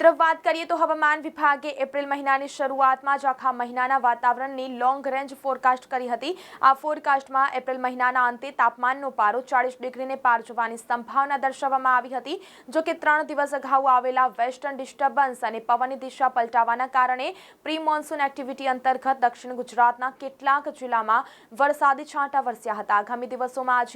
તરફ વાત કરીએ તો હવામાન વિભાગે એપ્રિલ મહિનાની શરૂઆતમાં જ આખા મહિનાના વાતાવરણની લોંગ રેન્જ ફોરકાસ્ટ કરી હતી. આ ફોરકાસ્ટમાં એપ્રિલ મહિનાના અંતે તાપમાનનો પારો ચાળીસ ડિગ્રીને પાર જવાની સંભાવના દર્શાવવામાં આવી હતી. જો કે ત્રણ દિવસ અગાઉ આવેલા વેસ્ટર્ન ડિસ્ટર્બન્સ અને પવનની દિશા પલટાવાના કારણે પ્રી મોન્સૂન એક્ટિવિટી અંતર્ગત દક્ષિણ ગુજરાતના કેટલાક જિલ્લામાં વરસાદી છાંટા વરસ્યા હતા. આગામી દિવસોમાં આ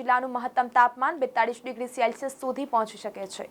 જિલ્લાનું મહત્તમ તાપમાન બેતાળીસ ડિગ્રી સેલ્સિયસ સુધી પહોંચી શકે છે.